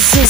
C'est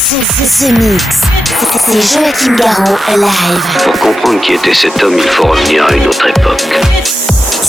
Joachim Garraud live. Pour comprendre qui était cet homme, il faut revenir à une autre époque.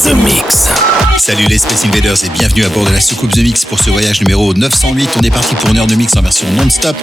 The Mix. Salut les Space Invaders et bienvenue à bord de la soucoupe The Mix pour ce voyage numéro 908. On est parti pour une heure de mix en version non-stop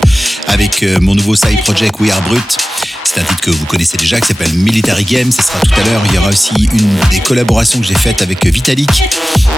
avec euh, mon nouveau side project We Are Brut. C'est un titre que vous connaissez déjà qui s'appelle Military Game. Ce sera tout à l'heure. Il y aura aussi une des collaborations que j'ai faites avec Vitalik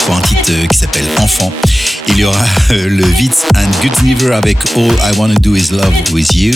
pour un titre euh, qui s'appelle Enfant. Il y aura euh, le Vitz and Gutzniver avec All I Wanna Do Is Love With You.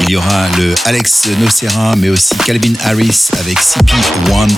Il y aura le Alex Nocera, mais aussi Calvin Harris avec CP1,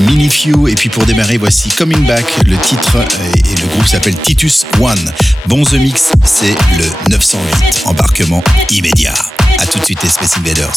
Mini Few. Et puis pour démarrer, voici Coming Back. Le titre euh, et le groupe s'appelle Titus One. Bon The Mix, c'est le 908. Embarquement immédiat. A tout de suite les Space Invaders.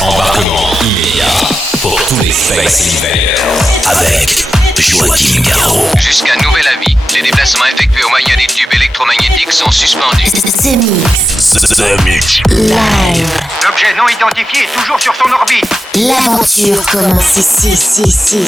Embarquement immédiat pour tous les Space Invaders avec Joachim Garraud. Jusqu'à nouvel avis, les déplacements effectués au moyen des tubes électromagnétiques sont suspendus. The Mix. The Mix. Live. L'objet non identifié est toujours sur son orbite. L'aventure commence ici, ici, ici,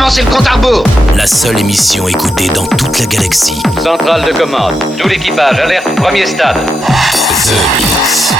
recommencer le compte à rebours. La seule émission écoutée dans toute la galaxie. Centrale de commande. Tout l'équipage, alerte, premier stade. The Mix.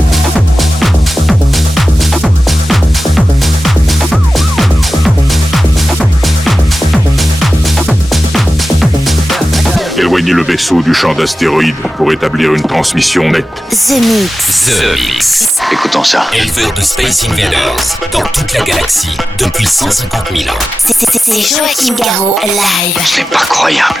Le vaisseau du champ d'astéroïdes pour établir une transmission nette. The Mix. The Mix. Écoutons ça. Éleveur de Space Invaders dans toute la galaxie depuis 150 000 ans. C'est Joachim Garraud live. C'est pas croyable.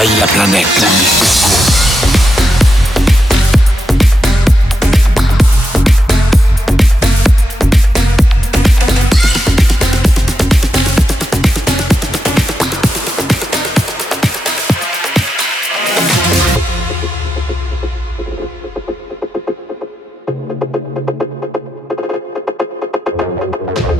Quand ils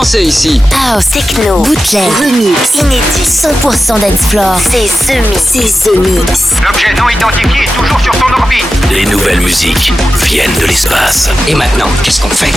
danser ici. House, techno, bootleg, remix, inédit, 100% dance floor. C'est The Mix. C'est Mix. L'objet non identifié est toujours sur son orbite. Les nouvelles musiques viennent de l'espace. Et maintenant, qu'est-ce qu'on fait?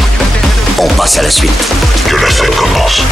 On passe à la suite. Que la fête commence.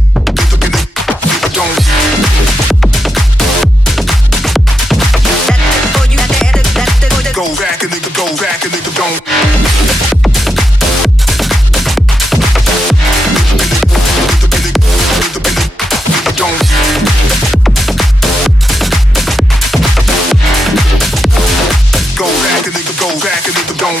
Go back and nigga go back and nigga don't.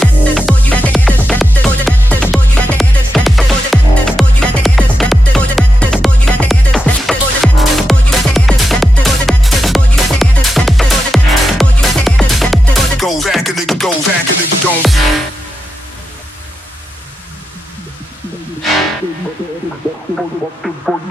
Go back and nigga go back and nigga don't. Go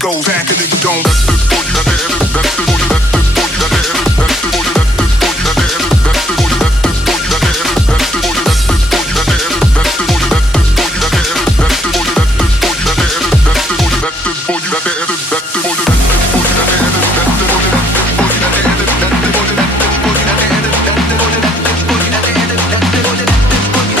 back and nigga go back and nigga don't.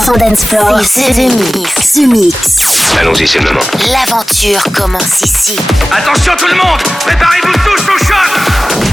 100% dance floor. C'est The Mix. The Mix. Allons-y, c'est le moment. L'aventure commence ici. Attention tout le monde Préparez-vous tous au choc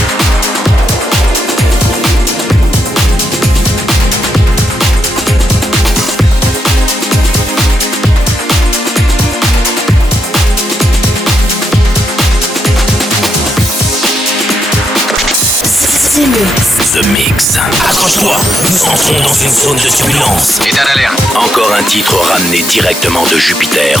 Titre ramené directement de Jupiter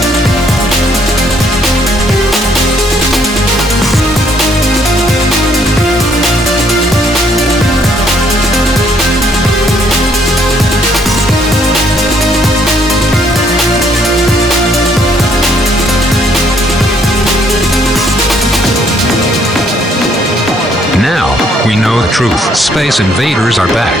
truth. Space Invaders are back.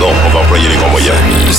Bon, on va employer les grands moyens.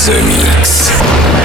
The Mix.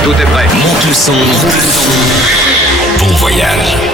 Tout est prêt. Monte le son. Bon voyage.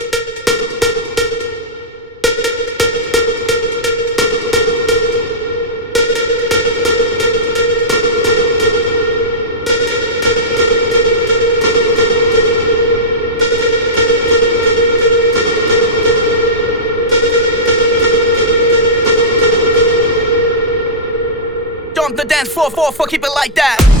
the dance floor, four, four, keep it like that.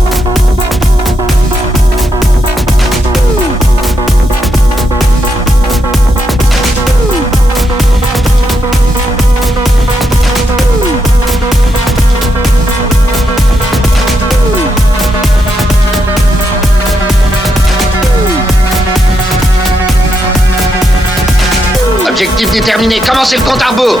Déterminé. Commencez le compte à rebours?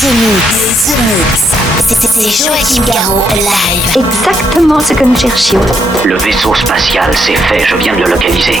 The Mix, The Mix. C'est Joachim Garraud live. Exactement ce que nous cherchions. Le vaisseau spatial, c'est fait, je viens de le localiser.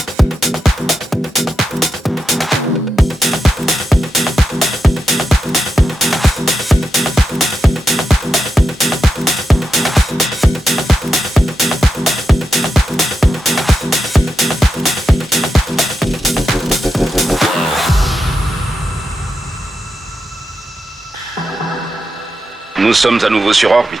Nous sommes à nouveau sur orbite.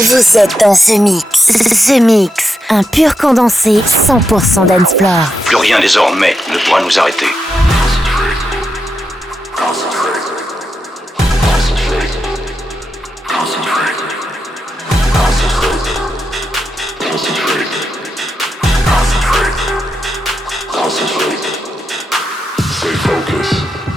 Vous êtes dans The Mix. The Mix, un pur condensé 100% d'Ensplore. Plus rien désormais ne pourra nous arrêter.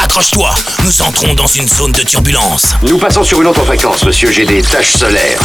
Accroche-toi, nous entrons dans une zone de turbulence. Nous passons sur une autre fréquence, monsieur, j'ai des taches solaires.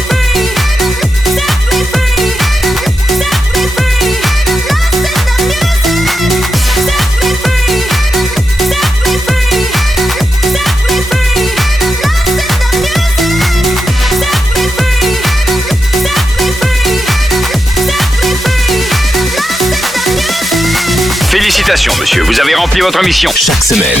Chaque semaine.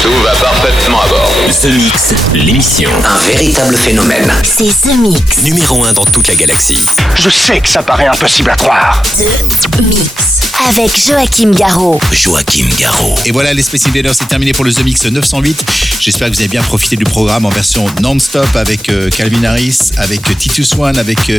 Tout va parfaitement à bord. The Mix, l'émission. Un véritable phénomène. C'est The Mix. Numéro 1 dans toute la galaxie. Je sais que ça paraît impossible à croire. The Mix. Avec Joachim Garraud. Joachim Garraud. Et voilà, les Space c'est terminé pour le The Mix 908. J'espère que vous avez bien profité du programme en version non-stop avec euh, Calvin Harris, avec euh, Titus One, avec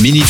Mini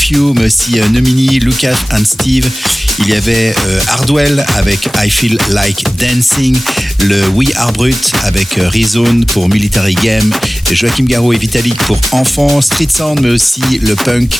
aussi euh, Nomini, Lucas and Steve. Il y avait euh, Hardwell avec I Feel Like Dancing, le We Are Brut avec Rezone pour Military Game, Joachim Garraud et Vitalik pour Enfants, Street Sound, mais aussi le punk.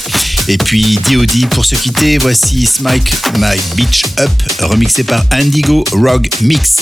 Et puis DOD pour se quitter, voici Smike My Beach Up, remixé par Indigo Rogue Mix.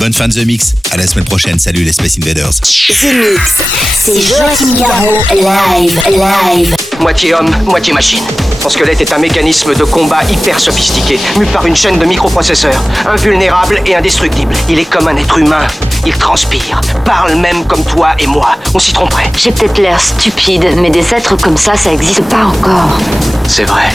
Bonne fin de The Mix, à la semaine prochaine, salut les Space Invaders. The Mix. C'est Joachim Garraud. Live, live. Moitié homme, moitié machine. Son squelette est un mécanisme de combat hyper sophistiqué, mu par une chaîne de microprocesseurs, invulnérable et indestructible. Il est comme un être humain. Il transpire, parle même comme toi et moi. On s'y tromperait. J'ai peut-être l'air stupide, mais des êtres comme ça, ça existe pas encore. C'est vrai.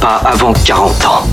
Pas avant 40 ans.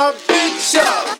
My bitch up.